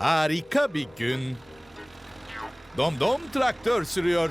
Harika bir gün. Domdom traktör sürüyor.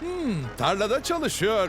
Hmm, tarlada çalışıyor.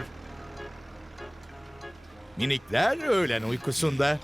Minikler öğlen uykusunda.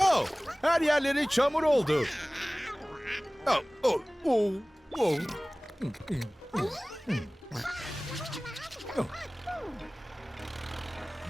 Oh, her yerleri çamur oldu. Oh, oh, oh, oh.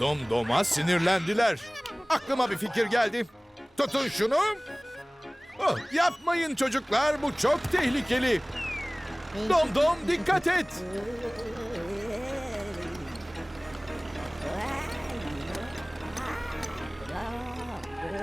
Domdoma sinirlendiler. Aklıma bir fikir geldi. Tutun şunu. Oh, yapmayın çocuklar, bu çok tehlikeli. Domdom dikkat et.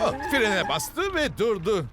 Oh, frene bastı ve durdu.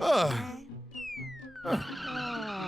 Ah.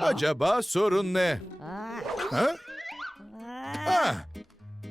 Acaba sorun ne? Ha? Ah.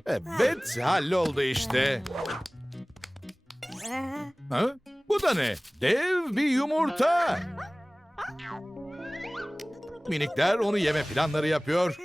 Evet, halloldu işte. Ha? Bu da ne? Dev bir yumurta. Minikler onu yeme planları yapıyor.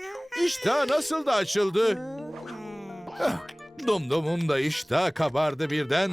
İştah nasıl da açıldı. Dumdum'un da iştah kabardı birden.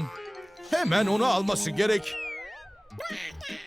Hemen onu alması gerek.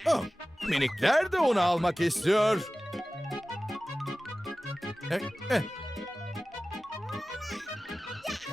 Ah, minikler de onu almak istiyor. Eh, eh.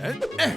Eh, eh.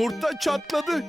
Yumurta çatladı.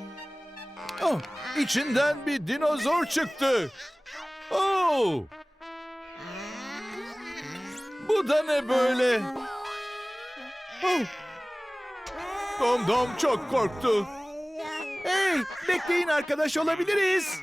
Oh, içinden bir dinozor çıktı. Oh. Bu da ne böyle? Oh. Dom Dom çok korktu. Hey, bekleyin arkadaş olabiliriz.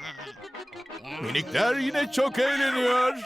Minikler yine çok eğleniyor.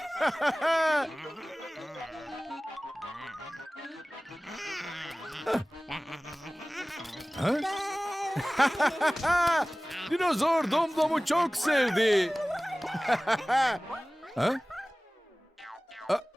Dinozor Domdom'u çok sevdi. ha?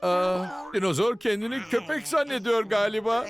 Aa, dinozor kendini köpek zannediyor galiba.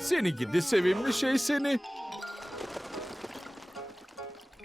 Seni gidi sevimli şey seni.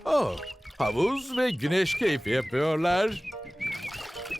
Oh, havuz ve güneş keyfi yapıyorlar.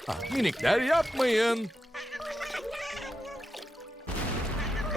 Ah, minikler yapmayın.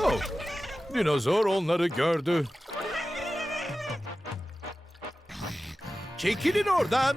Oh, dinozor onları gördü. Çekilin oradan.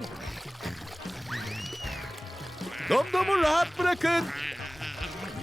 Domdom'u rahat bırakın.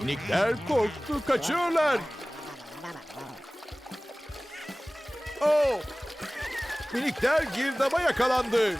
Minikler korktu, kaçıyorlar. Oh! Minikler girdaba yakalandı.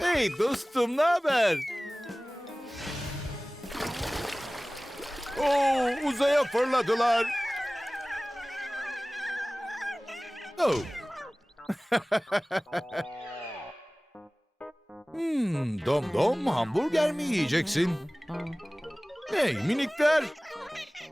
Hey dostum, ne haber? Oh, uzaya fırladılar. Oh. Hmm, dom dom hamburger mi yiyeceksin? Hey minikler.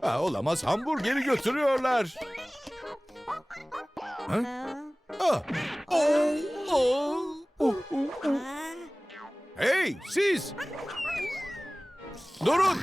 Ha, olamaz hamburgeri götürüyorlar. Ah. Oh, oh, oh. Hey siz! Durun!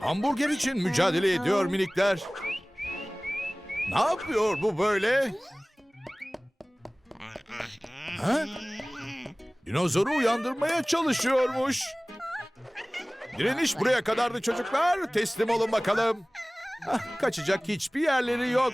Hamburger için mücadele ediyor minikler. Ne yapıyor bu böyle? Ha? Dinozoru uyandırmaya çalışıyormuş. Direniş buraya kadardı çocuklar. Teslim olun bakalım. Ah, kaçacak hiçbir yerleri yok.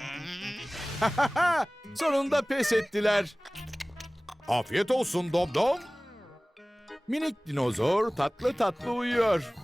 Sonunda pes ettiler. Afiyet olsun Dom Dom. Minik dinozor tatlı tatlı uyuyor.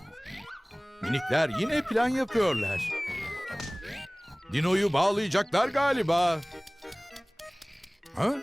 Minikler yine plan yapıyorlar. Dino'yu bağlayacaklar galiba. Ha?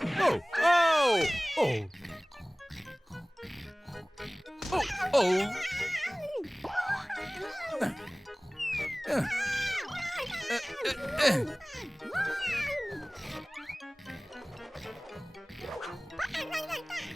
Oh, oh, oh. Oh, oh.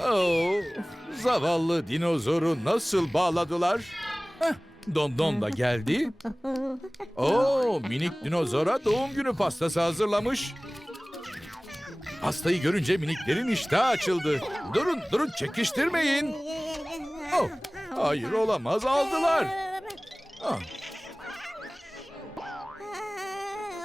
Oh, zavallı dinozoru nasıl bağladılar? Heh, Don da geldi. Oo, minik dinozora doğum günü pastası hazırlamış. Pastayı görünce miniklerin iştahı açıldı. Durun, durun çekiştirmeyin. Oh, hayır olamaz aldılar. Ah.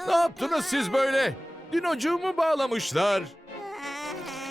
Ne yaptınız siz böyle? Dinocuğumu bağlamışlar.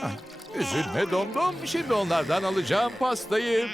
Ah, Üzülme domdom. Şimdi onlardan alacağım pastayı.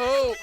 Oh.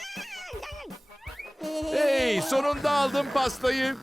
Hey sonunda aldım pastayı.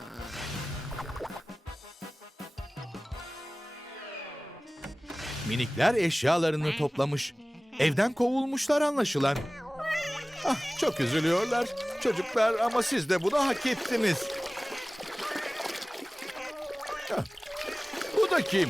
Minikler eşyalarını toplamış. Evden kovulmuşlar anlaşılan. Ah, çok üzülüyorlar. Çocuklar ama siz de bunu hak ettiniz. Ah, Bu da kim?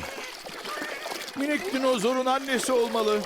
Minik dinozorun annesi olmalı.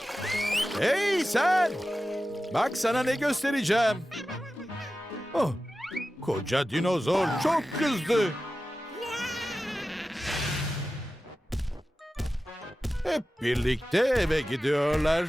Hey sen! Bak sana ne göstereceğim. Oh, koca dinozor çok kızdı. Hep birlikte eve gidiyorlar.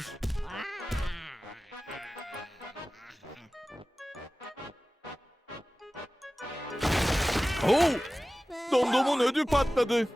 Oh! Domdom'un ödü patladı.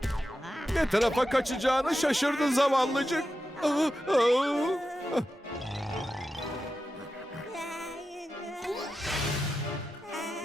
Ne tarafa kaçacağını şaşırdı zavallıcık.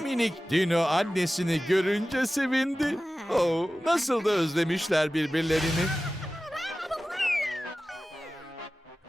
Minik Dino annesini görünce sevindi. Oh, nasıl da özlemişler birbirlerini.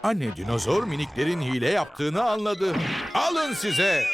Anne dinozor miniklerin hile yaptığını anladı. Alın size.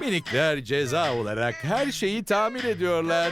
Minikler ceza olarak her şeyi tamir ediyorlar.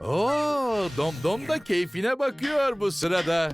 Oo, Domdom da keyfine bakıyor bu sırada.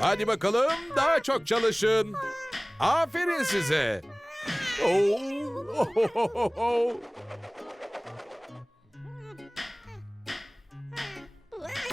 Hadi bakalım daha çok çalışın. Aferin size. Oo, ohohoho.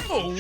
Oo.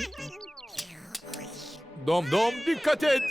Dom dom dikkat et.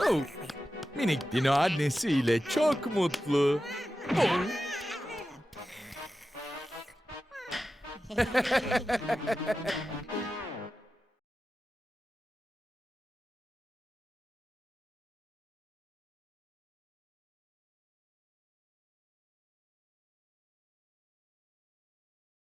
Oh. Minik Dino annesiyle çok mutlu. Oh.